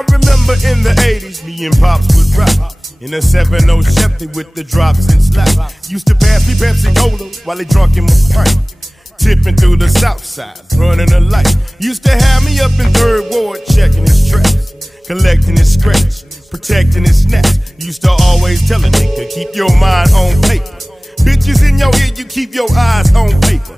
remember in the 80s, me and Pops would rock. In a 7 Chevy with the drops and slaps. Used to pass me Pepsi Cola while they drunk in my pint. Tipping through the south side, running a light. Used to have me up in third ward, checking his tracks, collecting his scratch, protecting his snaps. Used to always tell a nigga, keep your mind on paper. Bitches in your ear, you keep your eyes on paper.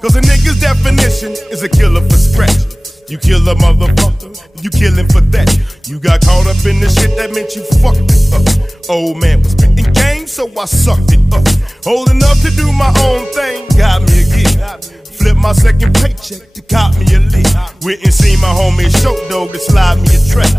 Cause a nigga's definition is a killer for scratch. You kill a motherfucker, you kill him for that. You got caught up in the shit that meant you fucked it up. Old man was spitting game, so I sucked it up. Old enough to do my own thing, got me a gig. Flip my second paycheck to cop me a lick. Went and seen my homie Show Dog to slide me a track.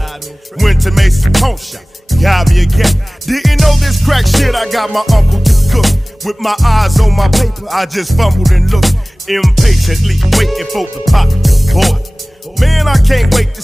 Went to Macy's Pawn Shop, got me a gap. Didn't know this crack shit, I got my uncle to cook. With my eyes on my paper, I just fumbled and looked impatiently, waiting for the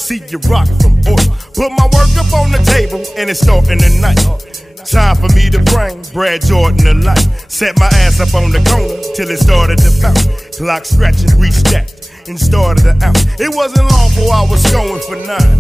see you rock from oil. Put my work up on the table and it's starting tonight. Time for me to bring Brad Jordan to life. Set my ass up on the corner till it started to bounce. Clock scratching, restacked, and started to out. It wasn't long before I was going for nine.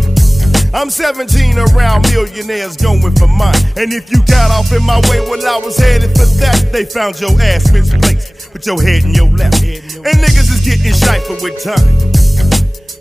I'm 17 around millionaires going for mine. And if you got off in my way while I was headed for that, they found your ass misplaced. Put your head in your lap. And niggas is getting shifted with time.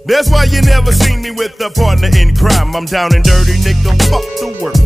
That's why you never seen me with a partner in crime. I'm down and dirty, nigga, fuck the world.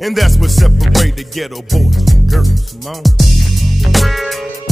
And that's what separated the ghetto boys from girls. Come on.